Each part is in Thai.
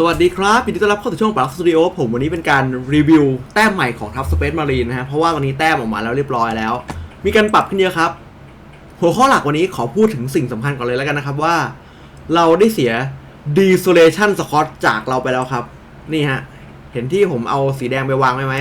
สวัสดีครับยินดีต้อนรับเข้าสู่ช่องปาร์คสตูดิโอผมวันนี้เป็นการรีวิวแต้มใหม่ของทัพสเปซมารีนนะฮะเพราะว่าวันนี้แต้มออกมาแล้วเรียบร้อยแล้ว มีการปรับขึ้นเยอะครับ หัวข้อหลักวันนี้ขอพูดถึงสิ่งสำคัญก่อนเลยแล้วกันนะครับว่า เราได้เสีย desolation Scott จากเราไปแล้วครับ นี่ฮะ เห็นที่ผมเอาสีแดงไปวางไว้ไหม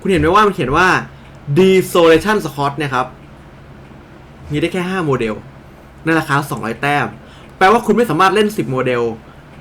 คุณเห็นไหมว่ามันเขียนว่า desolation Scott เนี่ยครับ มีได้แค่ 5 โมเดลในราคา200 แต้ม แปลว่าคุณไม่สามารถเล่น 10 โมเดล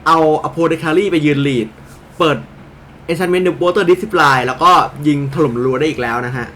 เอาอโพเดคารีไปยืนลีด เปิด Enchantment the Water Discipline แล้วก็ยิงถล่มรัวได้อีกแล้วนะฮะ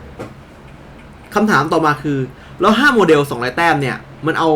คำถามต่อมาคือ แล้ว5โมเดล200แต้มเนี่ย มันเอา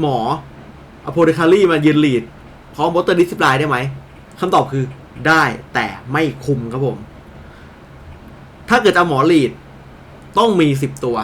หมออโพเดคารีมายืนลีดพร้อม Water Discipline ได้ไหมคำตอบคือได้แต่ไม่คุ้มครับผม ถ้าเกิดจะเอาหมอลีดต้องมี 10 ตัว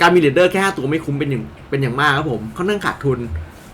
การมีเลดเดอร์แค่5ตัวไม่คุ้มเป็นอย่างเป็นอย่างมากครับผมค่อนข้างขาดทุน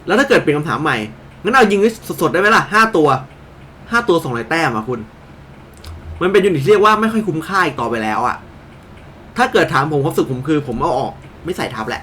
แล้วถ้าเกิดเป็นคำถามใหม่ งั้นเอายิงสดๆได้ไหมล่ะ5ตัว5ตัว200แต้มอะคุณ มันเป็นยูนิตที่เรียกว่าไม่ค่อยคุ้มค่าอีกต่อไปแล้วอะ ถ้าเกิดถามผมความสึกผมคือ ผมเอาออกไม่ใส่ทับแหละ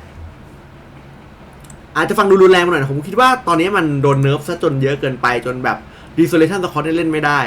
อาจจะฟังดูรุนแรงไปหน่อยนะผมคิดว่าตอนนี้มันโดนเนิร์ฟซะจนเยอะเกินไปจนแบบ Desolation s c o t เล่นไม่ได้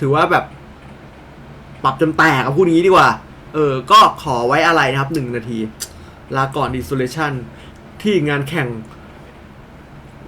ถือว่าแบบ ปรับจนแตกอะพูดอย่างนี้ดีกว่า เออ ก็ขอไว้อะไรนะครับหนึ่งนาที ลาก่อน Desolation ที่งานแข่ง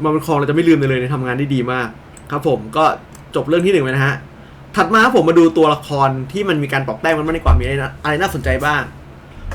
มาเป็นคลองเราจะไม่ลืมเลยเลยทำงานได้ดีมาก ครับ ผมก็จบเรื่องที่หนึ่งไปนะฮะถัดมาผมมาดูตัวละครที่มันมีการปรับแต้มมันมากดีกว่ามีอะไรนะอะไรน่าสนใจบ้าง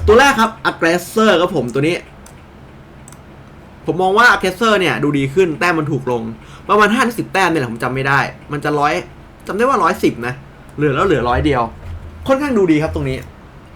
ตัวแรกครับ aggressor ครับผมตัวนี้ ผมมองว่า aggressor เนี่ย ดูดีขึ้นแต้มมันถูกลง ประมาณ5 10แต้มเนี่ยแหละผมจำไม่ได้ มันจะร้อยจำได้ว่าร้อยสิบนะเหลือแล้วเหลือร้อยเดียว ค่อนข้างดูดีครับตรงนี้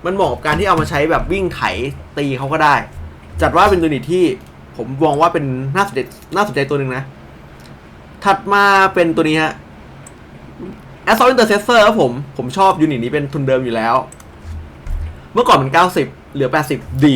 มันเหมาะกับการที่เอามาใช้แบบวิ่งไถตีเขาก็ได้ จัดว่าเป็นตัวนิตที่ ผมมองว่าเป็นน่าสนใจน่าสนใจตัวหนึ่งนะ ถัดมาเป็นตัวนี้ฮะ Assault Intercessor ครับผม ผมชอบยูนิตนี้เป็นทุนเดิมอยู่แล้ว เมื่อก่อนมัน 90 เหลือ 80 ดี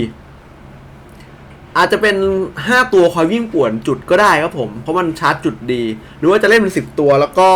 อาจจะเป็น 5 ตัวคอยวิ่งป่วนจุดก็ได้ครับผม เพราะมันชาร์จจุดดี หรือว่าจะเล่นเป็น 10 ตัวแล้วก็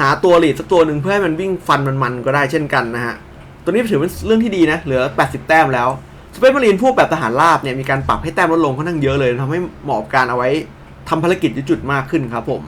หาตัวหลีดสักตัวหนึ่งเพื่อให้มันวิ่งฟันมันๆก็ได้เช่นกันนะฮะ ตัวนี้ถือเป็นเรื่องที่ดีนะ เหลือ 80 แต้มแล้ว สเปซมารีนพวกแบบทหารราบเนี่ยมีการปรับให้แต้มลดลงค่อนข้างเยอะเลยทำให้เหมาะกับการเอาไว้ทำภารกิจยึดจุดมากขึ้นครับผม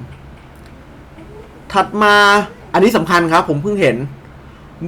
ถัดมาอันนี้สำคัญครับ ผมเพิ่งเห็น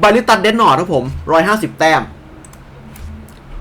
บาริตันเดนนอร์ครับผม150แต้ม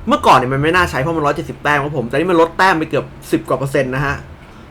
เมื่อก่อนเนี่ยมันไม่น่าใช้เพราะมัน170แต้มครับผม แต่นี่มันลดแต้มไปเกือบ10กว่าเปอร์เซ็นต์นะฮะ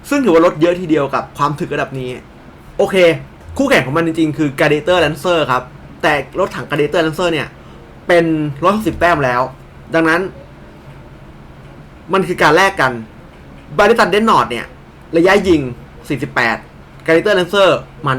ซึ่งถือว่าลดเยอะทีเดียวกับความถึกระดับนี้ โอเค คู่แข่งของมันจริงๆ คือ Gladiator Lancer ครับ แต่รถถัง Gladiator Lancer เนี่ยเป็น160แต้มแล้ว ดังนั้น มันคือการแลกกันบาริตันเดนนอร์ดเนี่ย ระยะยิง 48 การิเตอร์แลนเซอร์มัน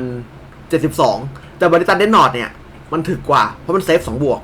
72 แต่บาริตันเดนนอร์ดเนี่ย มันถึกกว่า เพราะมันเซฟ 2 บวก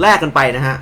แลกกันไปนะฮะ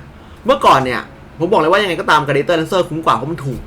เมื่อก่อนเนี่ย ผมบอกเลยว่ายังไงก็ตามการิเตอร์แลนเซอร์คุ้มกว่าเพราะมันถูก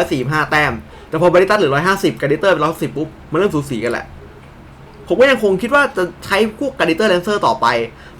145 แต้ม แต่พอบาริตันเหลือ 150การิเตอร์เป็น110ปุ๊บ มันเริ่มสูสีกันแหละ ผมก็ยังคงคิดว่าจะใช้พวกการิเตอร์แลนเซอร์ต่อไป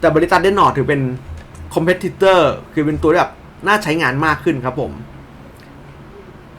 แต่บริตันเดนนอร์ถือเป็นคอมเพ t ติเตอร์ คือเป็นตัวแบบ น่าใช้งานมากขึ้นครับผม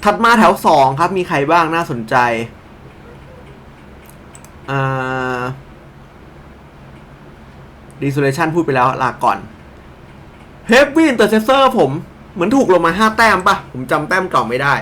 ถัดมาแถวสองครับ มีใครบ้างน่าสนใจอ่า Desolation พูดไปแล้วลาก่อน Heavy Intercessor ผมเหมือนถูกลงมา 5 แต้มปะผมจำแต้มเก่าไม่ได้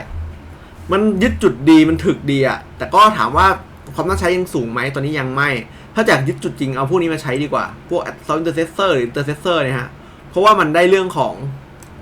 มันยึดจุดดีมันถึกดีอะแต่ก็ถามว่าความน่าใช้ยังสูงไหมตอนนี้ยังไม่ ถ้าจากยึดจุดจริงเอาพวกนี้มาใช้ดีกว่า พวก Assault Intercessor หรือ Intercessor เนี่ยฮะ เพราะว่ามันได้เรื่องของ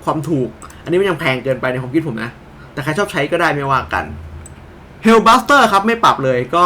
ความถูก อันนี้มันยังแพงเกินไปในความคิดผมนะ แต่ใครชอบใช้ก็ได้ไม่ว่ากัน Hellbuster ครับไม่ปรับเลยก็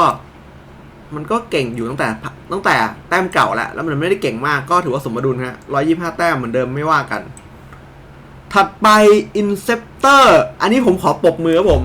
มันก็เก่งอยู่ตั้งแต่ตั้งแต่แต้มเก่าแล้ว แล้วมันไม่ได้เก่งมากก็ถือว่าสมดุลฮะร้อยยี่ห้าแต้มเหมือนเดิมไม่ว่ากัน ถัดไป Inceptor อันนี้ผมขอปรบมือครับผม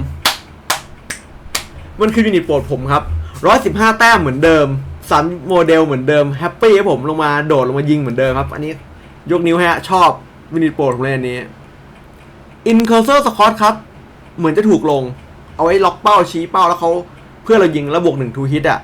มันคือยูนิตโปรดผมครับร้อยสิบห้าแต้มเหมือนเดิมสามโมเดลเหมือนเดิมแฮปปี้ครับผมลงมาโดดลงมายิงเหมือนเดิมครับ อันนี้ยกนิ้วให้ฮะชอบ ยูนิโปรดผมเลยนนี้อินเคอร์เซอร์สคอตครับ เหมือนจะถูกลง เอาไว้ล็อกเป้าชี้เป้าแล้วเขาเพื่อเรายิงแล้วบวกหนึ่งทูฮิตอะ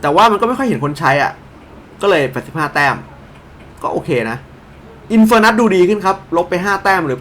แต่ว่ามันก็ไม่ค่อยเห็นคนใช้อะ ก็เลย 85 แต้ม ก็โอเคนะอินเฟอร์นัสดูดีขึ้นครับ ลบไป 5 แต้มหรือ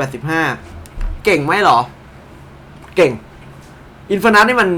85 เก่งไหมหรอ เก่งอินเฟอร์นัสนี่มัน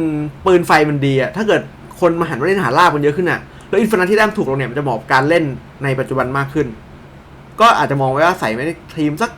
ปืนไฟมันดีอะถ้าเกิดคนมาหันมาเล่นหาลาบมันเยอะขึ้นอะแล้วอินเฟอร์นัสที่แต้มถูกลงเนี่ยมันจะเหมาะกับการเล่นในปัจจุบันมากขึ้น ก็อาจจะมองไว้ว่าใส่ไม่ได้ทีมสัก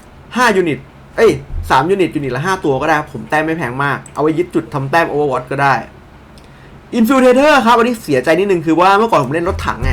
5ยูนิต เอ้ย3ยูนิตยูนิตละ 5 ตัวก็ได้ ผมแต้มไม่แพงมาก เอาไว้ยึดจุดทำแต้มโอเวอร์วอตก็ได้อินฟิลเทอร์ครับอันนี้เสียใจนิดนึงคือว่าเมื่อก่อนผมเล่นรถถังไง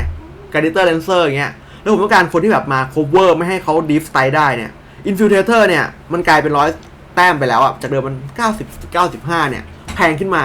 การ์ดิเตอร์เลนเซอร์อย่างเงี้ยแล้วผมต้องการคนที่แบบมา cover ไม่ให้เขาดีฟสไตล์ได้เนี่ยอินฟิลเทอร์เนี่ย มันกลายเป็นร้อยแต้มไปแล้วอะจากเดิมมัน 90 95 เนี่ย แพงขึ้นมา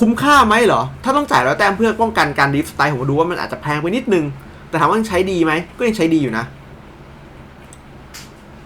คุ้มค่าไหมเหรอ ถ้าต้องจ่ายร้อยแต้มเพื่อป้องกันการดีฟสไตล์ผมดูว่ามันอาจจะแพงไปนิดนึง แต่ถามว่ายังใช้ดีไหม ก็ยังใช้ดีอยู่นะ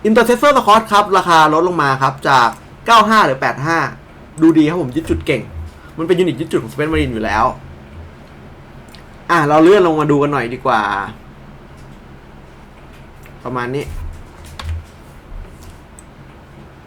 อินเตอร์เซสเซอร์สคอตครับ ราคาลดลงมาครับจาก 95 หรือ 85 ดูดีครับผมยึดจุดเก่ง มันเป็นยูนิตยึดจุดของสเปนมารินอยู่แล้ว อะ เราเลื่อนลงมาดูกันหน่อยดีกว่า ประมาณนี้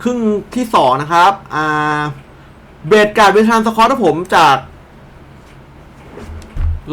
ครึ่งที่สองนะครับ อ่าเบรดการ์ดเวนทรานสคอตผมจาก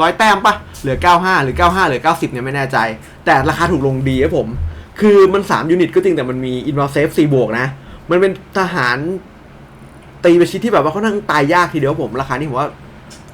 ร้อยแต้มปะเหลือ 95 หรือ 95 หรือ 90 เนี่ยไม่แน่ใจ แต่ราคาถูกลงดีครับผม คือมัน 3 ยูนิตก็จริงแต่มันมีอินวอลเซฟ4บวกนะ มันเป็นทหารตีไปชิดที่แบบว่าเขานั่งตายยากทีเดียวครับผม ราคานี้ผมว่า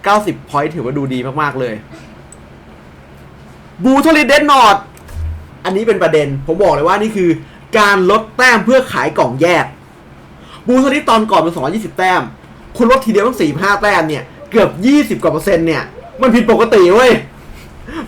90 พอยต์ถือว่าดูดีมากๆเลยบูทอลิเดนนอร์ดอันนี้เป็นประเด็น ผมบอกเลยว่านี่คือการลดแต้มเพื่อขายกล่องแยก บูทอลิตอนก่อนเป็น220 แต้ม คุณลดทีเดียวต้อง45 แต้มเนี่ย เกือบ 20 กว่าเปอร์เซ็นต์เนี่ย มันผิดปกติเว้ย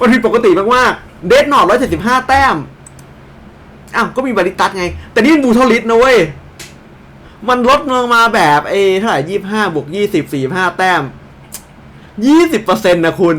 มันผิดปกติมากๆเดนนอร์ด175แต้ม อ้าว ก็มีบาริตัสไง แต่นี่บูทอลิสนะเว้ย มันลดลงมาแบบเอเท่าไหร่ยี่ห้าบวกยี่สิบสี่ห้าแต้มยี่สิบเปอร์เซ็นต์นะคุณ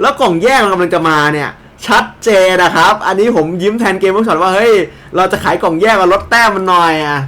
แล้วกล่องแยกมันกำลังจะมาเนี่ย ชัดเจนนะครับ อันนี้ผมยิ้มแทนเกมเมื่อช็อตว่า เฮ้ย เราจะขายกล่องแยกมาลดแต้มมันหน่อยอะ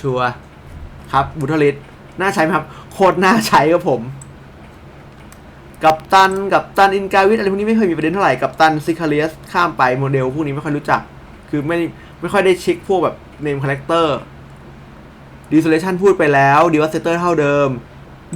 ชัวร์ครับบูทอลิสน่าใช้ไหมครับ โคตรน่าใช้ครับผม กับตันกับตันอินกาวิทอะไรพวกนี้ไม่เคยมีประเด็นเท่าไหร่กับตันซิคาเลียสข้ามไปโมเดลพวกนี้ไม่ค่อยรู้จัก คือไม่ไม่ค่อยได้เช็คพวกแบบเนมคาแรคเตอร์ดีโซเลชันพูดไปแล้วดีวัสเซเตอร์เท่าเดิม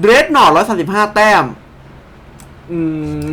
เดรสหนอร้อยสามสิบห้าแต้ม อืม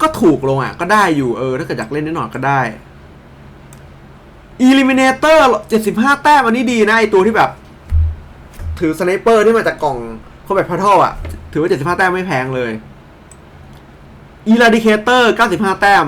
ก็ถูกลงอะ ก็ได้อยู่เออ ถ้าเกิดอยากเล่นนิดหน่อยก็ได้ Eliminator 75แต้มอันนี้ดีนะไอตัวที่แบบ ถือสไนเปอร์ที่มาจากกล่อง เขาแบบพัทเทลอะ ถือว่า 75 แต้มไม่แพงเลย Eradicator 95 แต้ม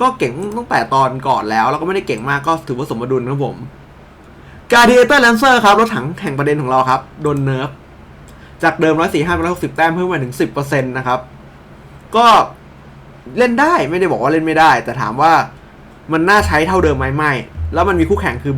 ก็เก่งตั้งแต่ตอนก่อนแล้ว แล้วก็ไม่ได้เก่งมากก็ถือว่าสมดุลครับผม Gladiator Lancer ครับ รถถังแห่งประเด็นของเราครับ โดนเนิร์ฟ จากเดิม 145เป็น160 แต้มเพิ่มมาถึง 10%นะครับ ก็เล่นได้ไม่ได้บอกว่าเล่นไม่ได้ แต่ถามว่ามันน่าใช้เท่าเดิมไหมไม่ แล้วมันมีคู่แข่งคือ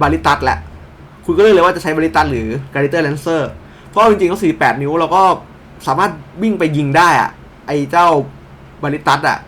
บาริตัสแหละ คุณก็เลือกเลยว่าจะใช้บาริตัสหรือการิเตอร์แลนเซอร์ เพราะจริงๆก็48นิ้วเราก็สามารถวิ่งไปยิงได้อะไอเจ้าบาริตัสอะ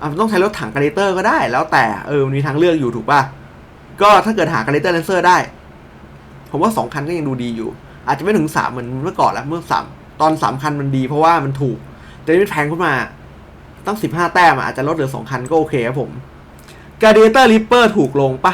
อะมันต้องใช้รถถังการิเตอร์ก็ได้ แล้วแต่เออมันมีทางเลือกอยู่ถูกป่ะ ก็ถ้าเกิดหาการิเตอร์แลนเซอร์ได้ ผมว่าสองคันก็ยังดูดีอยู่ อาจจะไม่ถึงสามเหมือนเมื่อก่อนแล้วเมื่อสามตอนสามคันมันดีเพราะว่ามันถูก แต่นี่แพงขึ้นมาตั้งสิบห้าแต้มอาจจะลดเหลือสองคันก็โอเคครับผมการเดเตอร์ริปเปอร์ถูกลงปะ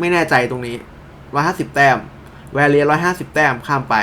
ไม่แน่ใจตรงนี้ร้อยห้าสิบแต้มแวร์เลียร้อยห้าสิบแต้มข้ามไป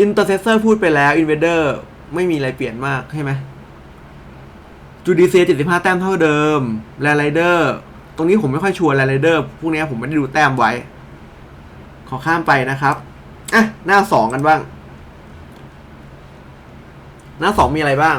อินเตอร์เซสเซอร์พูดไปแล้วอินเวเดอร์ไม่มีอะไรเปลี่ยนมากใช่ไหมจูดีเซียเจ็ดสิบห้าแต้มเท่าเดิมแลไรเดอร์ตรงนี้ผมไม่ค่อยชัวร์แลไรเดอร์พวกนี้ผมไม่ได้ดูแต้มไว้ ขอข้ามไปนะครับอะหน้าสองกันบ้าง หน้าสองมีอะไรบ้าง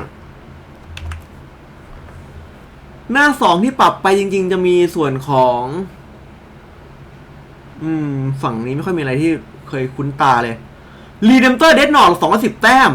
หน้าสองที่ปรับไปจริง ๆ จะมีส่วนของ อืม ฝั่งนี้ไม่ค่อยมีอะไรที่เคยคุ้นตาเลย รีเดมเตอร์เดดนอร์สองสิบแต้ม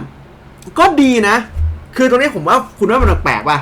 ก็ดีนะ คือตรงนี้ผมว่าคุณว่ามันแปลกป่ะ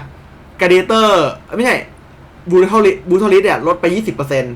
กาเดเตอร์ไม่ใช่บูทอลิบูทอลิสเนี่ยลดไปยี่สิบเปอร์เซ็นต์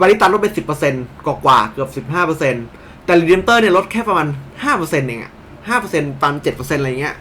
บาริตันลดไปสิบเปอร์เซ็นต์กว่าเกือบสิบห้าเปอร์เซ็นต์แต่รีเดมเตอร์เนี่ยลดแค่ประมาณห้าเปอร์เซ็นต์เองอะห้าเปอร์เซ็นต์ปันเจ็ดเปอร์เซ็นต์อะไรเงี้ย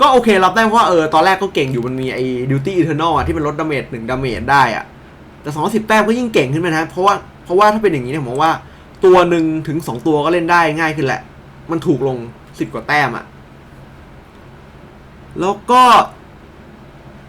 ก็โอเครับได้เพราะว่าเออตอนแรกก็เก่งอยู่มันมีไอ้ดิวตี้อีเทอร์นอลอะที่มันลดดาเมจหนึ่งดาเมจได้อะแต่สองสิบแต้มก็ยิ่งเก่งขึ้นไปนะ เพราะว่าเพราะว่าถ้าเป็นอย่างนี้เนี่ยผมว่า ตัวหนึ่งถึงสองตัวก็เล่นได้ง่ายขึ้นแหละ มันถูกลงสิบกว่าแต้มอะแล้วก็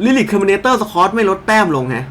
ลิลิ c ค m ม n เนเตอร์สคอตไม่ลดแต้มลงฮะ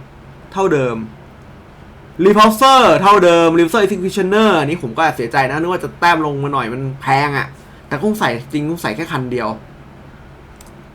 เท่าเดิมรีพ u ลเซอร์เท่าเดิมรีพ u ลเซอร์อิ c ิ t ชเนอร์นี่ผมก็แอบเสียใจนะนึกว่าจะแต้มลงมาหน่อยมันแพงอะแต่คงใส่จริงคงใส่แค่คันเดียว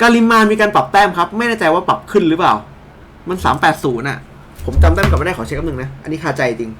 กาลิมานมีการปรับแต้มครับ ไม่แน่ใจว่าปรับขึ้นหรือเปล่า มันสามแปดศูนย์อะ ผมจำแต้มกลับไม่ได้ขอเช็คแป๊บนึงนะ อันนี้คาใจจริง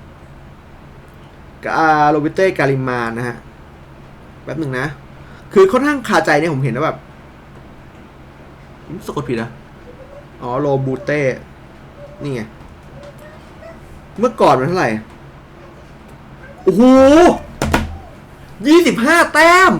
โรบิเต้กาลิมานนะฮะแป๊บหนึ่งนะ คือค่อนข้างคาใจเนี่ยผมเห็นแล้วแบบสะกดผิดนะอ๋อโรบูเต้ นี่ไง เมื่อก่อนมันเท่าไหร่ โอ้โหยี่สิบห้าแต้ม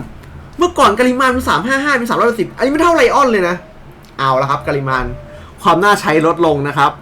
เมื่อก่อนกาลิมานเป็นสามห้าห้าเป็นสามร้อยสิบอันนี้ไม่เท่าไลออนเลยนะ เอาละครับกาลิมาน ความน่าใช้ลดลงนะครับ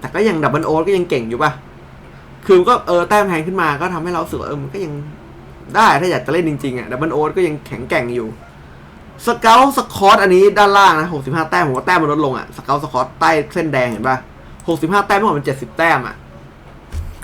แต่ก็ยังดับเบิลโอ๊ก็ยังเก่งอยู่ปะ คือมันก็เออแต้มแพงขึ้นมาก็ทำให้เราสึกว่าเออมันก็ยังได้ถ้าอยากจะเล่นจริงๆอะดับเบิลโอ๊ตก็ยังแข็งแกร่งอยู่สเกลสคอตอันนี้ด้านล่างนะหกสิบห้าแต้มผมว่าแต้มมันลดลงอะสเกลสคอตใต้เส้นแดงเห็นปะหกสิบห้าแต้มเมื่อก่อนเป็นเจ็ดสิบแต้มอะ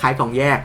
ขายกล่องแยก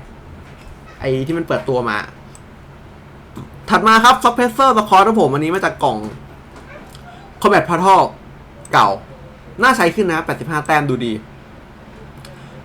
ไอ้ที่มันเปิดตัวมา ถัดมาครับซับเพสเซอร์สคอร์ครับผมอันนี้มาจากกล่องคอมแบทพาร์ทเก่า น่าใช้ขึ้นนะ85แต้มดูดี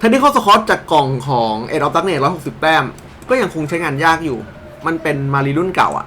ทนนี้เขาสคอตจากกล่องของเอ็ดออฟดักเนต160แต้ม ก็ยังคงใช้งานยากอยู่ มันเป็นมารีรุ่นเก่าอะ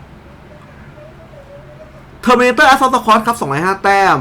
เทอร์มินเตอร์แอสซอสคอตครับ205แต้ม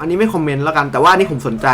อันนี้ไม่คอมเมนต์แล้วกัน แต่ว่าอันนี้ผมสนใจ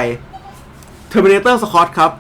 เทอร์มินเตอร์สคอตครับ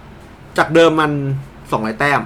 จากเดิมมัน200แต้ม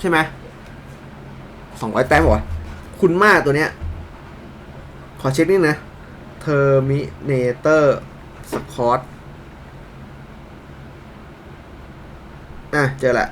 ใช่ไหมสองร้อยแต้มหรอวะคุณมากตัวเนี้ย ขอเช็คนิดนะ Terminator Scott อ่ อะเจอละ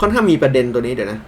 ค่อนข้างมีประเด็นตัวนี้เดี๋ยวนะ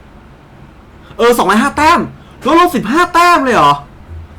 เออสองร้อยห้าแต้มลดลงสิบห้าแต้มเลยเหรอ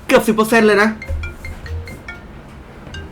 เกือบสิบเปอร์เซ็นเลยนะ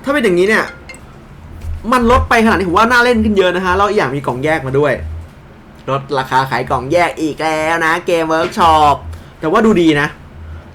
ถ้าเป็นอย่างนี้เนี่ย มันลดไปขนาดนี้ผมว่าน่าเล่นขึ้นเยอะนะฮะ แล้วอีกอย่างมีกล่องแยกมาด้วย ลดราคาขายกล่องแยกอีกแล้วนะ เกมเวิร์กช็อป แต่ว่าดูดีนะ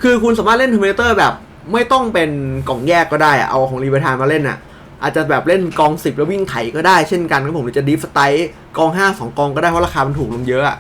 คือคุณสามารถเล่น t ู r เ i เตอร์แบบไม่ต้องเป็นกล่องแยกก็ได้อะเอาของรีเวทานมาเล่นอะ อาจจะแบบเล่นกองสิบแล้ววิ่งไถก็ได้เช่นกันครับผมหรือจะดีฟสไตล์กองห้าสองกองก็ได้เพราะราคามันถูกลงเยอะอะ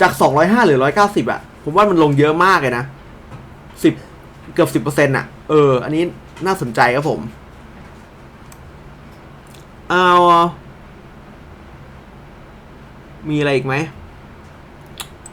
จากสองร้อยห้าหรือร้อยเก้าสิบอะผมว่ามันลงเยอะมากเลยนะสิบเกือบสิบเปอร์เซ็นต์อะเออ อันนี้น่าสนใจครับผมเอามีอะไรอีกไหม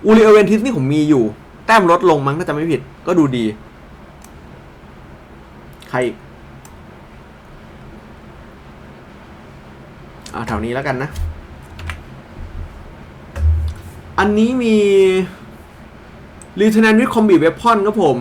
อูริเอเวนทิสนี่ผมมีอยู่ แต้มลดลงมั้งถ้าจะไม่ผิดก็ดูดี ใครอีก อ่าแถวนี้แล้วกันนะ อันนี้มี r e t e n a n t with Combi Weapon ครับผม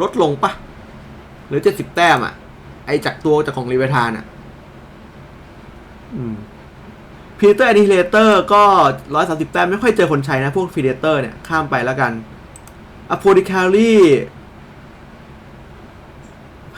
ลดลงปะหรือเจ็ดสิบแต้มอะไอจากตัวจากของรีเวทานอะพีเตอร์ a อ n ิเลเตอร์ก็ร้อยสาสิบแต้มไม่ค่อยเจอคนใช้นะ พวกพีเดเตอร์เนี่ย ข้ามไปแล้วกันอ p โพดิคารี่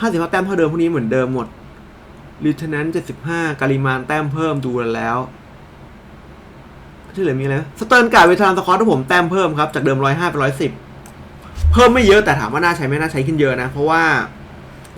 ห้าสิบห้าแต้มเท่าเดิมพวกนี้เหมือนเดิมหมด ลิเทนแนนเจ็ดสิบห้ากาลิมานแต้มเพิ่มดูแล้วที่เหลือมีอะไรสเติร์นการ์ดเวทานสคอตที่ผมแต้มเพิ่มครับจากเดิมร้อยห้าเป็นร้อยสิบเพิ่มไม่เยอะแต่ถามว่าน่าใช้ไม่น่าใช้ขึ้นเยอะนะ เพราะว่า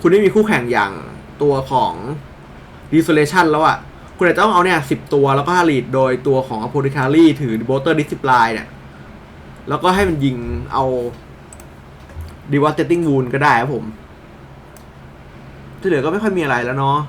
คุณไม่มีคู่แข่งอย่างตัวของ Desolation แล้วอะคุณจะต้องเอาเนี่ยสิบตัวแล้วก็ลีดโดยตัวของ a p o t h e c a r y ถือ b o t e r Discipline เนี่ย แล้วก็ให้มันยิงเอา Devastating Wound ก็ได้ครับผม ที่เหลือก็ไม่ค่อยมีอะไรแล้วเนาะ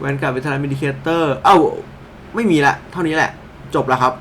แวนการ์ดเวทนามิดิเคเตอร์ เอ้า ไม่มีละ เท่านี้แหละ จบแล้วครับ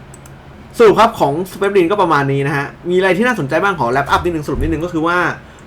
สรุปครับของสเปปดินก็ประมาณนี้นะฮะ มีอะไรที่น่าสนใจบ้างขอแลปอัพนิดนึงสรุปนิดนึงก็คือว่า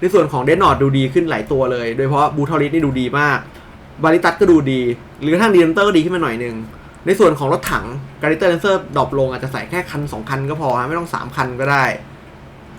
ในส่วนของเดนนอร์ดดูดีขึ้นหลายตัวเลย โดยเฉพาะบูทอริสนี่ดูดีมาก บาริตัสก็ดูดี หรือกระทั่งดีนเตอร์ก็ดีขึ้นมาหน่อยนึง ในส่วนของรถถังการิเตอร์เลนเซอร์ดรอปลงอาจจะใส่แค่คัน 2 คันก็พอฮะไม่ต้อง 3 คันก็ได้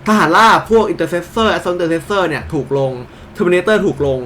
ทหารล่าพวกอินเตอร์เซสเซอร์แอสซอนอินเตอร์เซสเซอร์เนี่ยถูกลงเทอร์มินเตอร์ถูกลง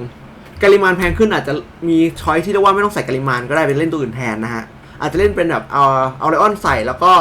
กาลิมานแพงขึ้นอาจจะมีช้อยที่เรียกว่าไม่ต้องใส่กาลิมานก็ได้เป็นเล่นตัวอื่นแทนนะฮะ อาจจะเล่นเป็นแบบเอาเอาไลออนใส่แล้วก็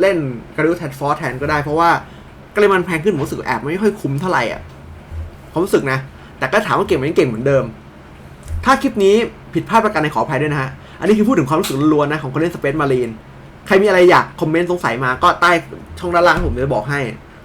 เล่นการิวแทนฟอร์แทนก็ได้เพราะว่ากาลิมานแพงขึ้นผมรู้สึกแอบไม่ค่อยคุ้มเท่าไหร่อะความรู้สึกนะ แต่ก็ถามว่าเก่งไหมเก่งเหมือนเดิม ถ้าคลิปนี้ผิดพลาดประการในขออภัยด้วยนะฮะ อันนี้คือพูดถึงความรู้สึกล้วนนะของคนเล่นสเปซมารีนใครมีอะไรอยากคอมเมนต์สงสัยมาก็ใต้ช่องด้านล่างผมจะบอกให้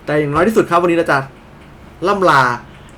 แต่อย่างน้อยที่สุดครับวันนี้เราจะล่ำลา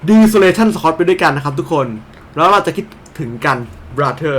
Desolation Scott ไปด้วยกันนะครับทุกคน แล้วเราจะคิดถึงกัน brother